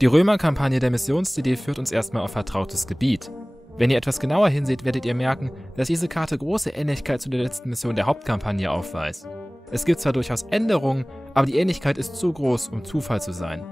Die Römer-Kampagne der Missions-CD führt uns erstmal auf vertrautes Gebiet. Wenn ihr etwas genauer hinseht, werdet ihr merken, dass diese Karte große Ähnlichkeit zu der letzten Mission der Hauptkampagne aufweist. Es gibt zwar durchaus Änderungen, aber die Ähnlichkeit ist zu groß, um Zufall zu sein.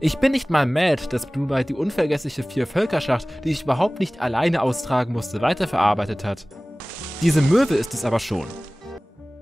Ich bin nicht mal mad, dass Blue die unvergessliche Vier-Völkerschlacht, die ich überhaupt nicht alleine austragen musste, weiterverarbeitet hat. Diese Möwe ist es aber schon.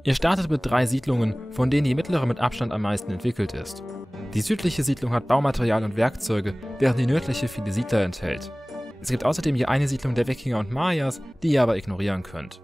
Ihr startet mit drei Siedlungen, von denen die mittlere mit Abstand am meisten entwickelt ist. Die südliche Siedlung hat Baumaterial und Werkzeuge, während die nördliche viele Siedler enthält. Es gibt außerdem hier eine Siedlung der Wikinger und Mayas, die ihr aber ignorieren könnt.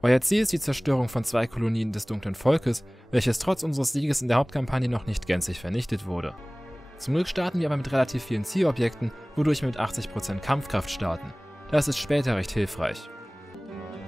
Euer Ziel ist die Zerstörung von zwei Kolonien des dunklen Volkes, welches trotz unseres Sieges in der Hauptkampagne noch nicht gänzlich vernichtet wurde. Zum Glück starten wir aber mit relativ vielen Zielobjekten, wodurch wir mit 80% Kampfkraft starten. Das ist später recht hilfreich.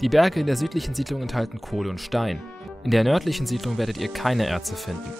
Die Berge in der südlichen Siedlung enthalten Kohle und Stein. In der nördlichen Siedlung werdet ihr keine Erze finden.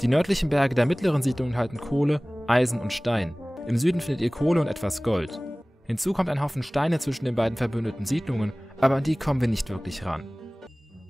Die nördlichen Berge der mittleren Siedlung enthalten Kohle, Eisen und Stein. Im Süden findet ihr Kohle und etwas Gold. Hinzu kommt ein Haufen Steine zwischen den beiden verbündeten Siedlungen, aber an die kommen wir nicht wirklich ran.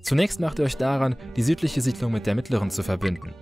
Zunächst macht ihr euch daran, die südliche Siedlung mit der mittleren zu verbinden.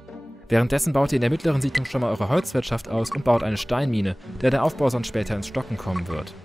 Währenddessen baut ihr in der mittleren Siedlung schon mal eure Holzwirtschaft aus und baut eine Steinmine, der der Aufbau sonst später ins Stocken kommen wird.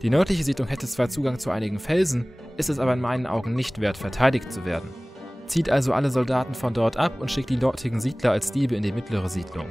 Die nördliche Siedlung hätte zwar Zugang zu einigen Felsen, ist es aber in meinen Augen nicht wert, verteidigt zu werden. Zieht also alle Soldaten von dort ab und schickt die dortigen Siedler als Diebe in die mittlere Siedlung.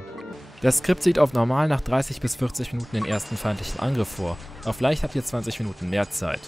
Das Skript sieht auf normal nach 30 bis 40 Minuten den ersten feindlichen Angriff vor, auf leicht habt ihr 20 Minuten mehr Zeit.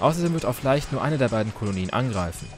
Außerdem wird auf leicht nur eine der beiden Kolonien angreifen.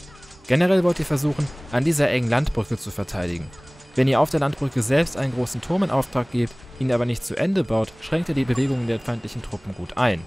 Generell wollt ihr versuchen, an dieser engen Landbrücke zu verteidigen. Wenn ihr auf der Landbrücke selbst einen großen Turm in Auftrag gebt, ihn aber nicht zu Ende baut, schränkt ihr die Bewegungen der feindlichen Truppen gut ein.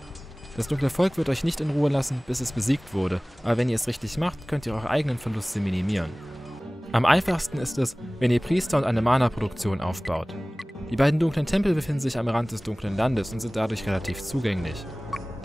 Das dunkle Volk wird euch nicht in Ruhe lassen, bis es besiegt wurde, aber wenn ihr es richtig macht, könnt ihr eure eigenen Verluste minimieren. Am einfachsten ist es, wenn ihr Priester und eine Mana-Produktion aufbaut. Die beiden dunklen Tempel befinden sich am Rand des dunklen Landes und sind dadurch relativ zugänglich.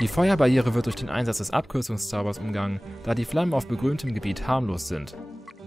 Die Feuerbarriere wird durch den Einsatz des Abkürzungszaubers umgangen, da die Flammen auf begrüntem Gebiet harmlos sind.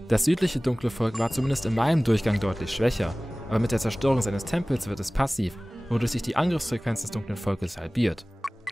Das südliche dunkle Volk war zumindest in meinem Durchgang deutlich schwächer, aber mit der Zerstörung seines Tempels wird es passiv, wodurch sich die Angriffsfrequenz des dunklen Volkes halbiert.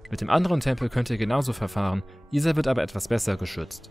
Mit dem anderen Tempel könnt ihr genauso verfahren, dieser wird aber etwas besser geschützt.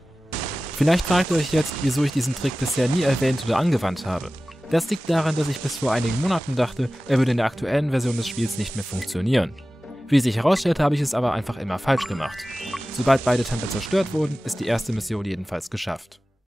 Vielleicht fragt ihr euch jetzt, wieso ich diesen Trick bisher nie erwähnt oder angewandt habe. Das liegt daran, dass ich bis vor einigen Monaten dachte, er würde in der aktuellen Version des Spiels nicht mehr funktionieren. Wie sich herausstellt, habe ich es aber einfach immer falsch gemacht. Sobald beide Tempel zerstört wurden, ist die erste Mission jedenfalls geschafft.